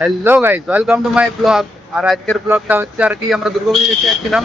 Hello guys welcome to my vlog আর আজকের ব্লগটা হচ্ছে আর কি, আমরা দুর্গাপুজো দেখতে যাচ্ছিলাম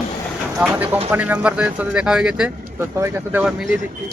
আমাদের কোম্পানি মেম্বারদের সাথে দেখা হয়ে গেছে। তো সবাইকে সাথে আবার মিলিয়ে দিচ্ছি।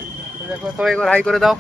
দেখো, সবাই একবার হাই করে দাও।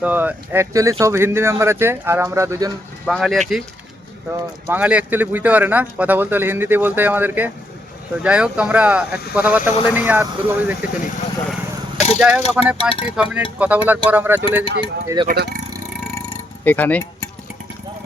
তো অ্যাকচুয়ালি সব হিন্দি মেম্বার আছে, আর আমরা দুজন বাঙালি আছি। তো বাঙালি অ্যাকচুয়ালি বুঝতে পারে না, কথা বলতে হলে হিন্দিতেই বলতে হয় আমাদেরকে। তো যাই হোক, আমরা একটু কথাবার্তা বলে নিই আর দুর্গাপুজো দেখতে চলি। তো যাই হোক, ওখানে পাঁচ থেকে ছ মিনিট কথা বলার পর আমরা চলে এসেছি এই দেখোটা এখানে।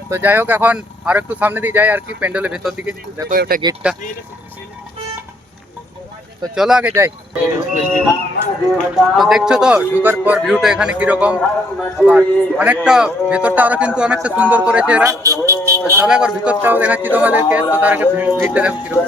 তো যাই হোক, এখন আর একটু সামনে দিয়ে যাই, আর কি প্যান্ডেলের ভেতর দিকে দেখো ওটা গেটটা। তো চলো আগে যাই। তো দেখছ তো, ঢুকার পর ভিউটা এখানে কীরকম? অনেকটা ভেতরটা আরও কিন্তু অনেকটা সুন্দর করেছে এরা তো চলো একবার ভিতরটাও দেখাচ্ছি তোমাদেরকে, তো তার আগে ভিড়টা দেখো কীরকম।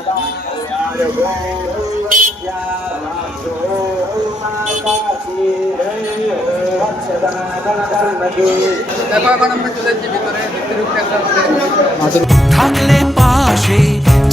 থাকলে পাশে,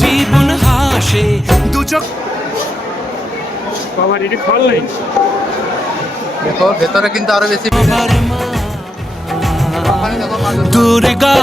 জীবন হাসে, দু চোখ বাবার এটি ফল নাই দেখো ভেতরে কিন্তু আরও বেশি। দুর্গা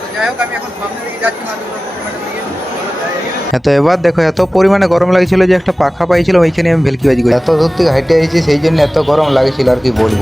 তো যাই হোক আমি এখন সামনে দিকে যাচ্ছি মাদুর প্রতিমাটার দিকে। চলো যাই। হ্যাঁ তো এবার দেখো এত পরিমাণে গরম লাগছিল যে একটা পাখা পাইছিলাম ওইখানে আমি ভেলকিবাজি করি এত দূর থেকে হাইটে আইছি সেই জন্য এত গরম লাগছিল আর কি বলব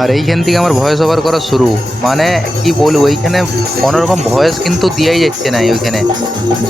আর এইখান থেকে আমার ভয়েস ওভার করা শুরু। মানে কি বলব, এইখানে কোনোরকম ভয়েস কিন্তু দিয়াই যাচ্ছে না ওইখানে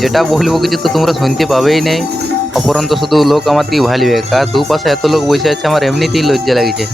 যেটা বলব কিছু তো তোমরা শুনতে পাবেই নেই। অপরন্ত শুধু লোক আমার দিকে ভালবে। কার দুপাশে এত লোক বসে আছে, আমার এমনিতেই লজ্জা লাগছে।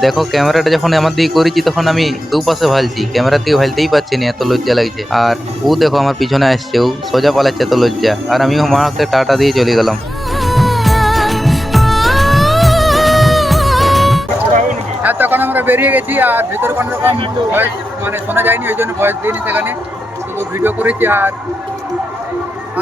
দেখো, ক্যামেরাটা যখন আমার দিকে করেছি, তখন আমি দুপাশে ভালছি। ক্যামেরার দিকে ভালতেই পারছি না, এত লজ্জা লাগছে। আর ও দেখো, আমার পিছনে আসছে। ও সোজা পালাচ্ছে এত লজ্জা। আর আমিও মাকে টাটা দিয়ে চলে গেলাম। বেরিয়ে গেছি আর ভেতরে কোনো রকম ভয়েস মানে শোনা যায়নি, ওই জন্য ভয়েস দিইনি সেখানে। শুধু ভিডিও করেছি আর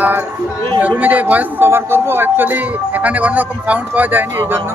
আর রুমে যে ভয়েস কভার করব। অ্যাকচুয়ালি এখানে কোনো রকম সাউন্ড পাওয়া যায়নি, এই জন্য।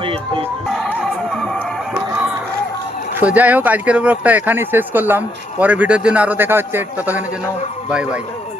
তো যাই হোক, আজকের ব্লগটা এখানেই শেষ করলাম। পরে ভিডিওর জন্য আরও দেখা হচ্ছে। ততক্ষণের জন্য বাই বাই